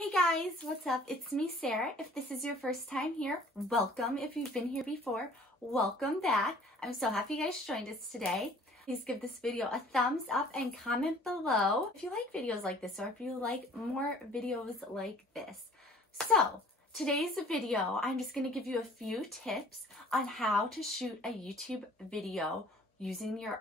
Hey guys, what's up? It's me, Sara. If this is your first time here, welcome. If you've been here before, welcome back. I'm so happy you guys joined us today. Please give this video a thumbs up and comment below if you like videos like this or if you like more videos like this. So, today's video, I'm just going to give you a few tips on how to shoot a YouTube video using your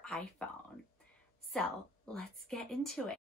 iPhone. So, let's get into it.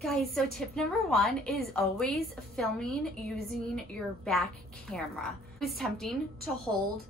Guys, so tip number one is always filming using your back camera. It's tempting to hold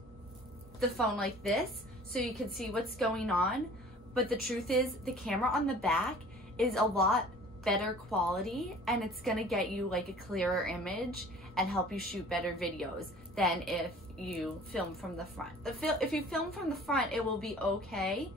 the phone like this so you can see what's going on, but the truth is the camera on the back is a lot better quality and it's gonna get you like a clearer image and help you shoot better videos than if you film from the front. If you film from the front, it will be okay,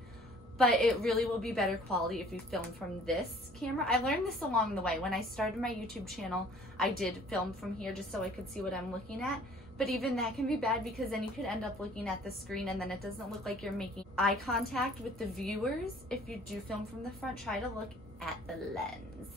but it really will be better quality if you film from this camera. I learned this along the way. When I started my YouTube channel, I did film from here just so I could see what I'm looking at. But even that can be bad because then you could end up looking at the screen and then it doesn't look like you're making eye contact with the viewers. If you do film from the front, try to look at the lens.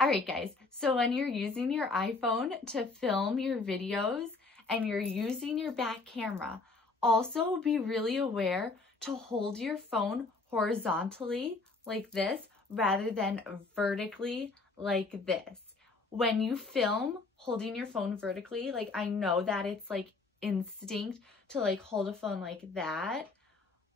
Alright guys, so when you're using your iPhone to film your videos and you're using your back camera, also be really aware to hold your phone horizontally like this rather than vertically like this. When you film holding your phone vertically, like I know that it's like instinct to like hold a phone like that,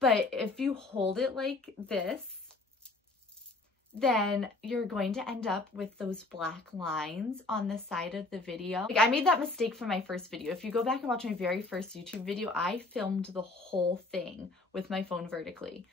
but if you hold it like this, then you're going to end up with those black lines on the side of the video. Like I made that mistake for my first video. If you go back and watch my very first YouTube video, I filmed the whole thing with my phone vertically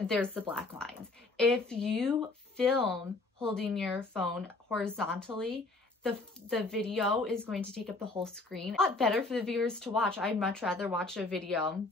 there's the black lines. If you film holding your phone horizontally, the, the video is going to take up the whole screen. A lot better for the viewers to watch. I'd much rather watch a video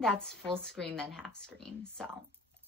that's full screen than half screen. So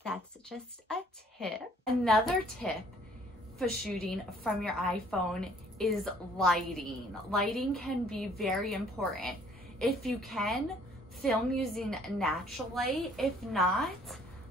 that's just a tip. Another tip for shooting from your iPhone is lighting. Lighting can be very important. If you can, film using natural light. If not,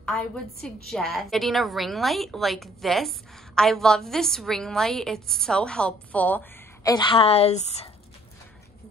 I would suggest getting a ring light like this. I love this ring light. It's so helpful. It has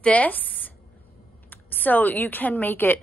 this, so you can make it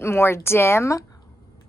more dim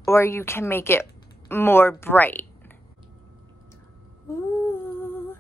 or you can make it more bright. Ooh.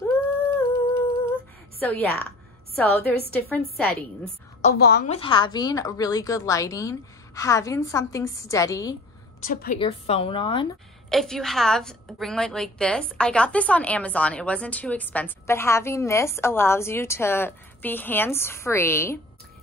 Ooh. So yeah, so there's different settings. Along with having a really good lighting, having something steady to put your phone on. If you have a ring light like this, I got this on Amazon. It wasn't too expensive, but having this allows you to be hands-free.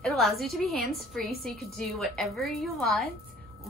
It allows you to be hands-free so you could do whatever you want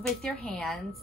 with your hands.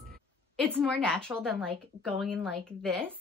It's more natural than like going like this.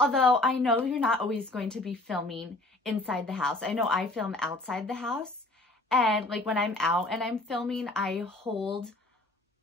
Although I know you're not always going to be filming inside the house. I know I film outside the house and like when I'm out and I'm filming, I hold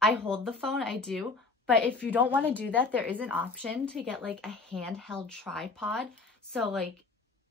I hold the phone, I do, but if you don't want to do that, there is an option to get like a handheld tripod. So like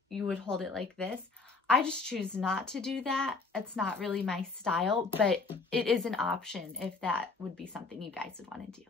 you would hold it like this. I just choose not to do that. It's not really my style, but it is an option if that would be something you guys would want to do.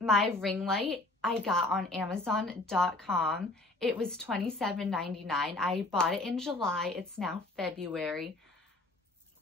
My ring light I got on Amazon.com. It was $27.99. I bought it in July. It's now February.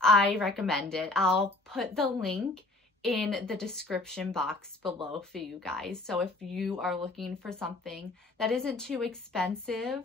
I recommend it. I'll put the link in the description box below for you guys. So if you are looking for something that isn't too expensive,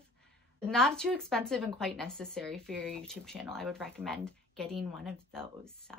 not too expensive and quite necessary for your YouTube channel, I would recommend getting one of those. So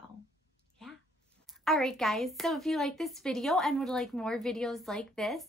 yeah. All right, guys. So if you like this video and would like more videos like this,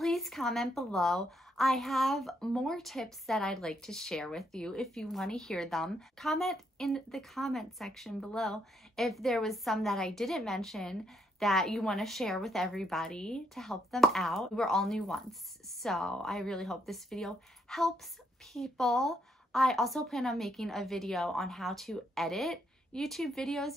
please comment below. I have more tips that I'd like to share with you if you want to hear them. Comment in the comment section below if there was some that I didn't mention that you want to share with everybody to help them out. We're all new once, so I really hope this video helps people. I also plan on making a video on how to edit YouTube videos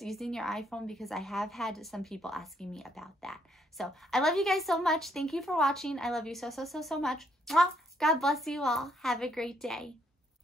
using your iPhone because I have had some people asking me about that. So I love you guys so much. Thank you for watching. I love you so, so, so, so much. God bless you all. Have a great day.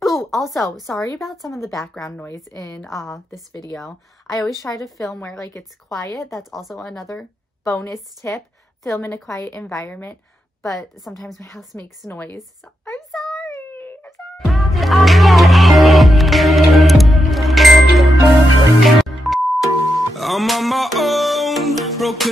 Oh, also, sorry about some of the background noise in uh, this video. I always try to film where like it's quiet. That's also another bonus tip. film in a quiet environment, but sometimes my house makes noise. So I'm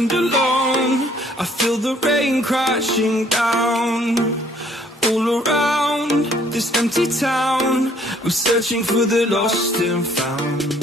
alone. I feel the rain crashing down all around this empty town. I'm searching for the lost and found.